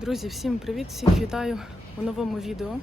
Друзі, всім привіт! Всіх вітаю у новому відео.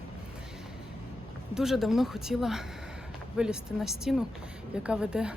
Дуже давно хотіла вилізти на стіну, яка веде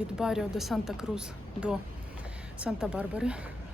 від Баріо до Санта-Крус до Санта-Барбари.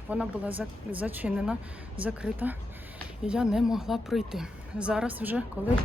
Вона була зачинена, закрита, і я не могла пройти. Зараз вже, коли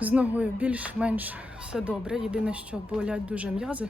з ногою більш-менш все добре. Єдине, що болять дуже м'язи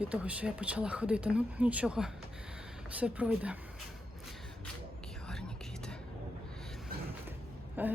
від того, що я почала ходити. Ну нічого, все пройде.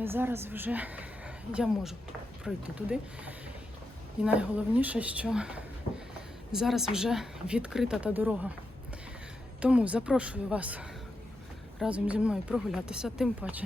Зараз вже я можу пройти туди. І найголовніше, що зараз вже відкрита та дорога. Тому запрошую вас разом зі мною прогулятися. Тим паче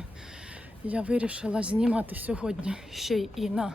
я вирішила знімати сьогодні ще й і на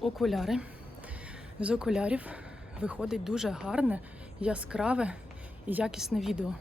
окуляри. З окулярів виходить дуже гарне, яскраве і якісне відео.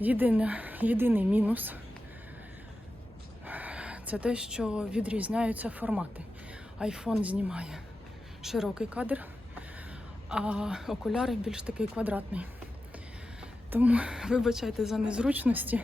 Єдине, єдиний мінус це те, що відрізняються формати. iPhone знімає широкий кадр, а окуляри більш такий квадратний. Тому вибачайте за незручності,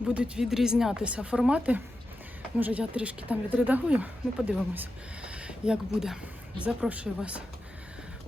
будуть відрізнятися формати. Може, я трішки там відредагую, ну подивимось, як буде. Запрошую вас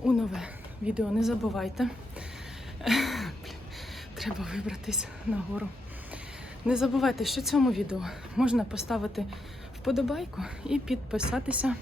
у нове відео. Не забувайте. Треба вибратись нагору. Не забувайте, що цьому відео можна поставити вподобайку і підписатися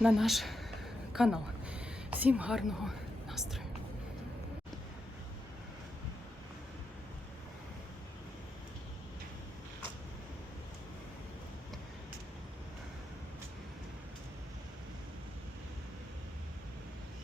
на наш канал. Всім гарного настрою!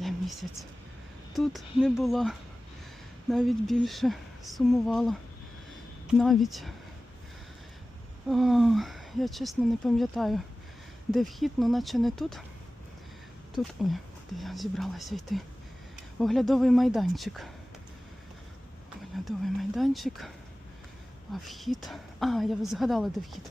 Я місяць тут не була, навіть більше сумувала. Навіть а, я чесно не пам'ятаю, де вхід, ну наче не тут. Тут, ой, куди я зібралася йти. Оглядовий майданчик. Оглядовий майданчик. А вхід. А, я згадала, де вхід.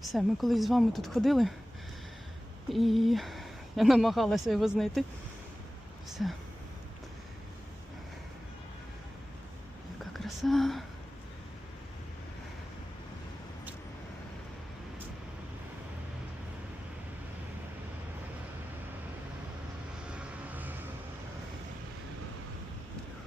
Все, ми колись з вами тут ходили і я намагалася його знайти. Все. Яка краса.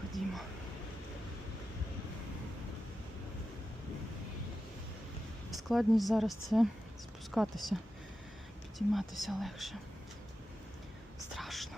Ходімо. Складність зараз це спускатися, підійматися легше. Страшно.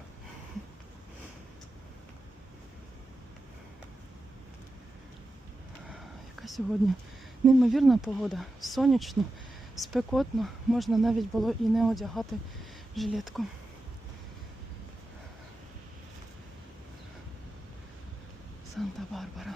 Яка сьогодні неймовірна погода. Сонячно, спекотно. Можна навіть було і не одягати жилетку. Санта-Барбара.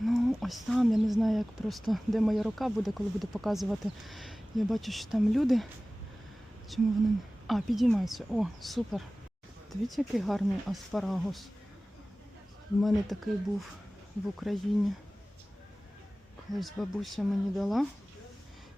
Ну, ось там, я не знаю, як просто, де моя рука буде, коли буду показувати. Я бачу, що там люди. Чому вони. А, підіймаються. О, супер. Дивіться, який гарний аспарагус. У мене такий був в Україні. Колись бабуся мені дала.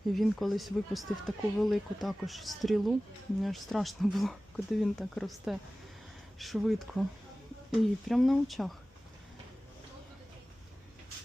І він колись випустив таку велику також стрілу. Мені аж страшно було, куди він так росте швидко. І прямо на очах.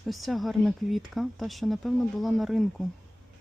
Ось ця гарна квітка, та, що, напевно, була на ринку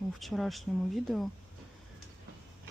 у вчорашньому відео.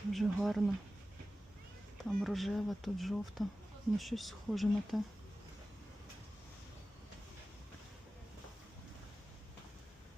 Дуже гарна. Там рожева, тут жовта. Ну, щось схоже на те.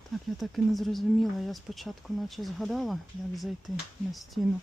Так, я так і не зрозуміла. Я спочатку наче згадала, як зайти на стіну,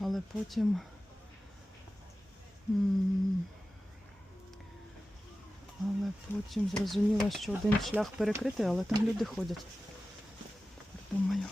але потім. Але потім зрозуміла, що один шлях перекритий, але там люди ходять. Думаю,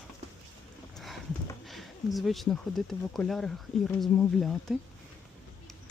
звично ходити в окулярах і розмовляти.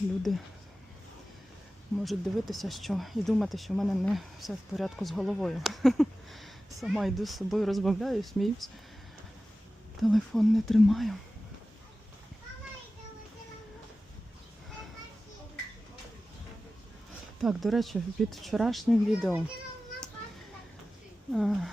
Люди можуть дивитися, що і думати, що в мене не все в порядку з головою. Сама йду з собою, розмовляю, сміюсь. Телефон не тримаю. Так, до речі, під вчорашнім відео. е,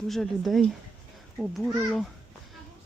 Дуже людей обурило,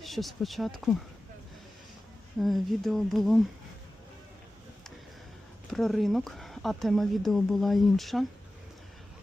що спочатку е, відео було про ринок, а тема відео була інша.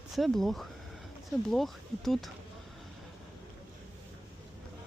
Це блог Це блог, і тут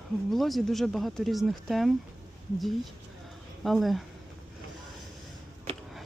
в блозі дуже багато різних тем, дій, але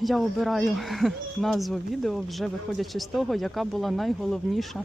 я обираю назву відео, вже виходячи з того, яка була найголовніша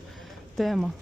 тема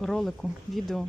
ролику, відео.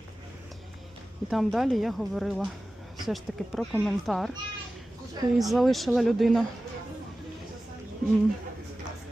І там далі я говорила все ж таки про коментар, який залишила людина.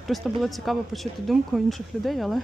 Просто було цікаво почути думку інших людей, але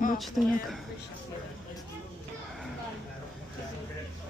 бачите, як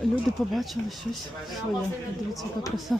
люди побачили щось своє. Дивіться, яка краса.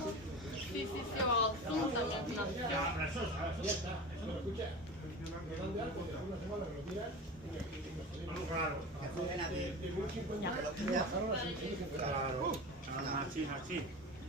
Así, así.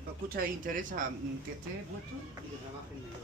Escucha, interesa mm, que esté puesto y que trabajen mejor.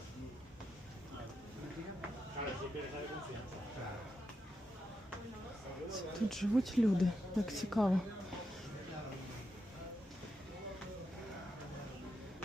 Тут живуть люди, як цікаво.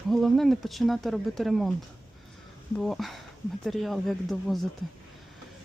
Головне не починати робити ремонт, бо матеріал як довозити.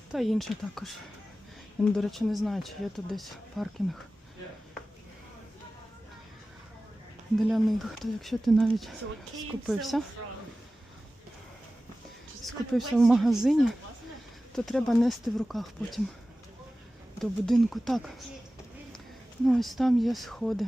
Та інше також. Він, до речі, не знаю, чи є тут десь паркінг. Для них, то якщо ти навіть скупився, скупився в магазині, то треба нести в руках потім до будинку. Так. Ну, ось там є сходи.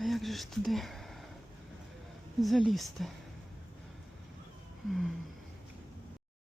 А як же ж туди залізти?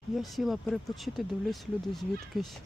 Я сіла перепочити, дивлюсь, люди звідкись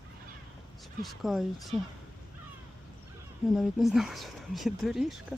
спускаються. Я навіть не знала, що там є доріжка.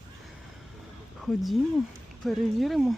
Ходімо, перевіримо.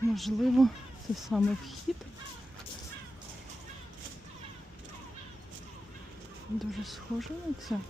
Можливо, це саме вхід. Дуже схоже на це.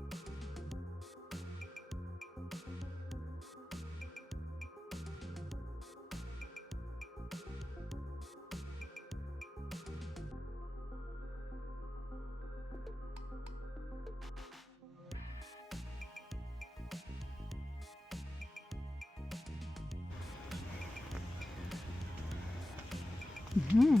Угу.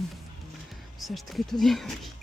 Все ж таки тут є вхід.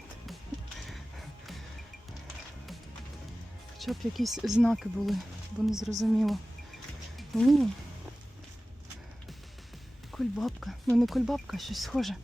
Хоча б якісь знаки були, бо не зрозуміло. Кульбабка. Ну не кульбабка, щось схоже.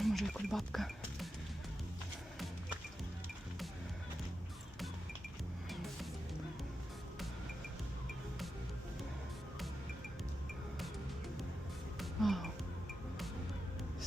А може і кульбабка.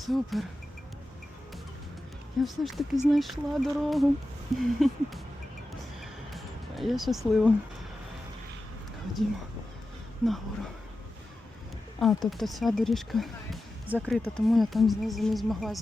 Супер. Я все ж таки знайшла дорогу. Я щаслива. Ходімо нагору. А, тобто ця доріжка закрита, тому я там знизу не змогла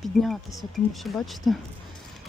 піднятися, тому що, бачите,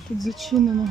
тут зачинено.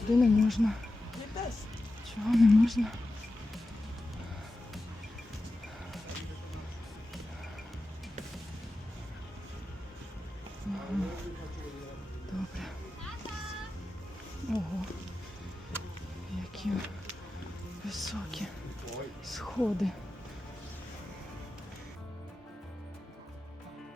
Туди не можна. Чого не можна?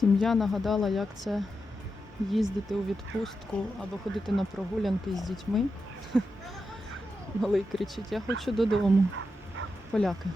Сім'я нагадала, як це їздити у відпустку або ходити на прогулянки з дітьми. Малий кричить, я хочу додому. Поляки.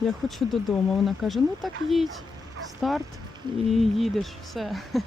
Я хочу додому. Вона каже, ну так їдь, старт і їдеш, все.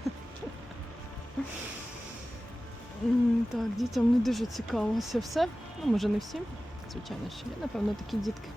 Так, дітям не дуже цікаво це все. Ну, може не всім. Звичайно, що є, напевно, такі дітки.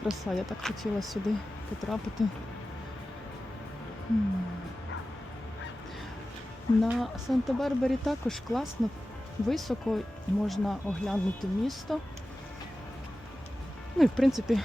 Краса, я так хотіла сюди потрапити. На Санта-Барбарі також класно, високо можна оглянути місто. Ну і в принципі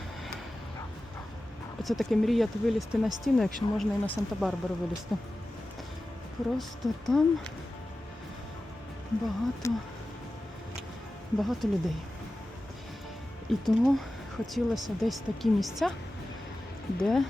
Оце таке мріяти вилізти на стіну, якщо можна і на Санта-Барбару вилізти. Просто там багато, багато людей. І тому хотілося десь такі місця, де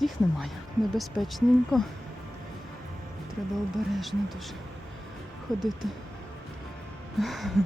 їх немає. Небезпечненько. Треба обережно дуже ходити.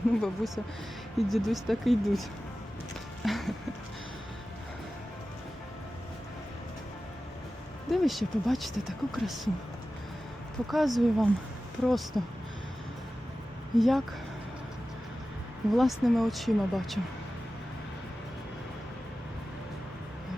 Ну, Бабуся і дідусь так і йдуть. Де ви ще побачите таку красу? Показую вам просто, як власними очима бачу.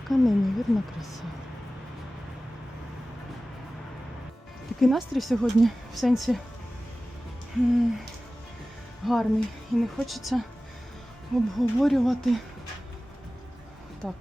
Яка неймовірна краса. Такий настрій сьогодні в сенсі м, гарний і не хочеться обговорювати. Так,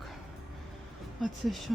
а це що?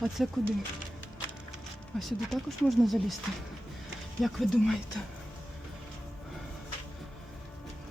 А це куди? А сюди також можна залізти? Як ви думаєте?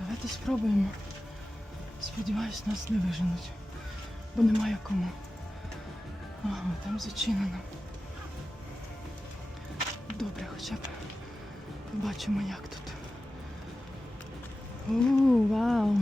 Давайте спробуємо. Сподіваюсь, нас не виженуть, бо немає кому. Ага, там зачинено. Добре, хоча б побачимо, як тут. У, вау!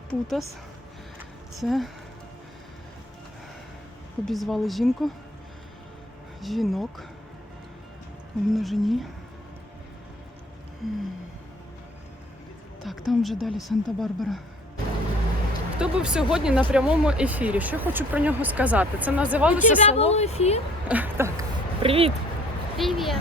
Путас. Це обізвали жінку. Жінок у множині. Так, там вже далі Санта-Барбара. Хто був сьогодні на прямому ефірі? Що хочу про нього сказати? Це називалося тебя село. был эфир? Привіт! Привет.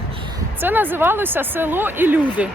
Це називалося село і люди.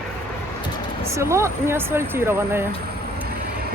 Село не асфальтироване.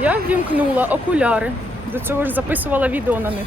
Я ввімкнула окуляри. До цього ж записувала відео на них.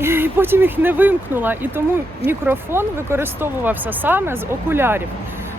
І потім їх не вимкнула. І тому мікрофон використовувався саме з окулярів.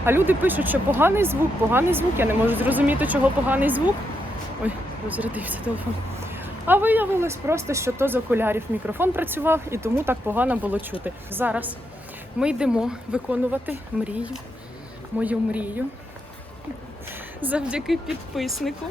А люди пишуть, що поганий звук, поганий звук. Я не можу зрозуміти, чого поганий звук. Ой, розрядився телефон. А виявилось просто, що то з окулярів мікрофон працював і тому так погано було чути. Зараз ми йдемо виконувати мрію, мою мрію. Завдяки підписнику.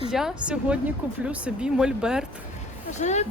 Я сьогодні куплю собі мольберт.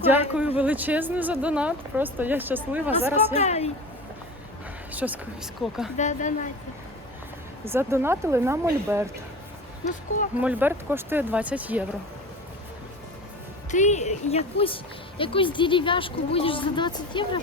Дякую величезне за донат. Просто я щаслива. Зараз я що ск- скока. Да, донати. Задонатили на мольберт. Ну сколько? Мольберт коштує 20 євро. Ти якусь, якусь деревяшку будеш за 20 євро?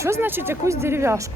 Що значить якусь дерев'яшку?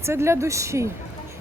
Це для душі.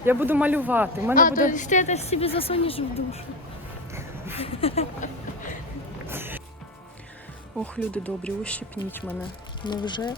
Я буду малювати. У мене А, буде... то ты это себе засунешь в душу. Ох, люди добрі, ущипніть мене. Невже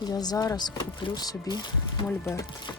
я зараз куплю собі мольберт?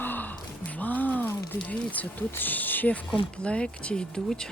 Вау, дивіться, тут ще в комплекті йдуть.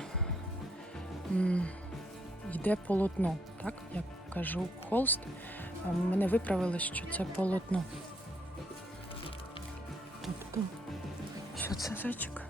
Йде полотно, так? Я кажу холст. Мене виправили, що це полотно. Тобто, що це зайчик?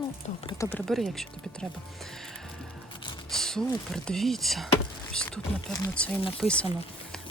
Ну, добре, добре, бери, якщо тобі треба. Супер, дивіться. Ось тут, напевно, це і написано.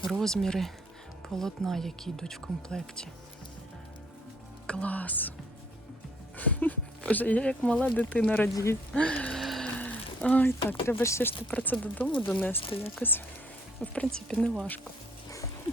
Розміри полотна, які йдуть в комплекті. Клас. Боже, я як мала дитина радію. Ай, так, треба ще ж тепер це додому донести якось. В принципі, не важко.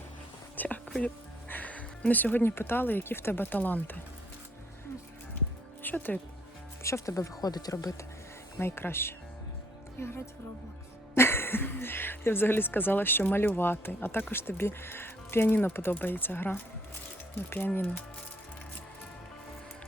Дякую. Мене сьогодні питали, які в тебе таланти. Що ти, що в тебе виходить робити найкраще? Играть в Roblox. Я взагалі сказала, що малювати, а також тобі піаніно подобається гра на піаніно.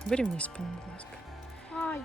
Вирівнюй спину, будь ласка. Ай,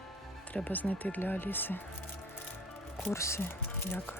Треба знайти для Аліси курси, як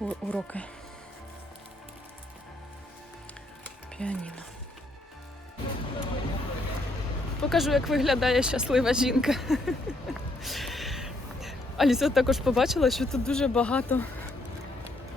у- уроки. Піаніно. Покажу, як виглядає щаслива жінка. Аліса також побачила, що тут дуже багато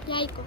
Яйко.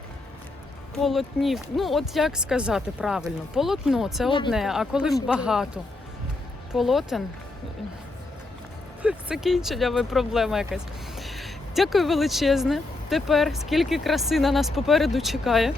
полотнів. Ну, от як сказати правильно, полотно це Яйко. одне, а коли багато полотен. Закінчення ви проблема якась. Дякую величезне. Тепер скільки краси на нас попереду чекає.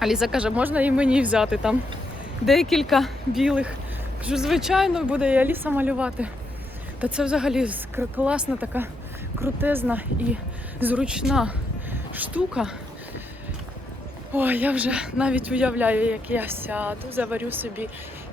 Аліса каже, можна і мені взяти там декілька білих. Кажу, звичайно, буде і Аліса малювати. Та це взагалі класна така крутезна і зручна штука. Ой, я вже навіть уявляю, як я сяду, заварю собі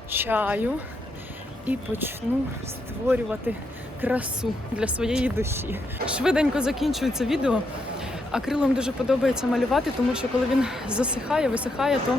чаю і почну створювати красу для своєї душі. Швиденько закінчую це відео. Акрилом дуже подобається малювати, тому що коли він засихає, висихає, то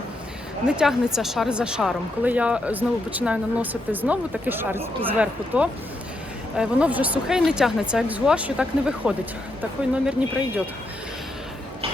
не тягнеться шар за шаром. Коли я знову починаю наносити знову такий шар зверху, то е, воно вже сухе і не тягнеться. Як з гуашю так не виходить. Такий номер не пройде.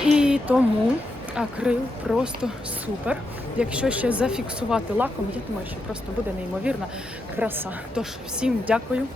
І тому акрил просто супер. Якщо ще зафіксувати лаком, я думаю, що просто буде неймовірна краса. Тож всім дякую.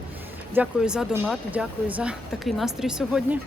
Дякую за донат, дякую за такий настрій сьогодні,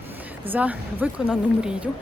за виконану мрію.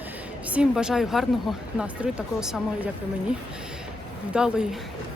Всім бажаю гарного настрою, такого самого, як і мені. Вдалої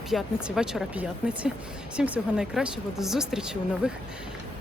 п'ятниці, вечора п'ятниці. Всім всього найкращого, до зустрічі у нових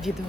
відео.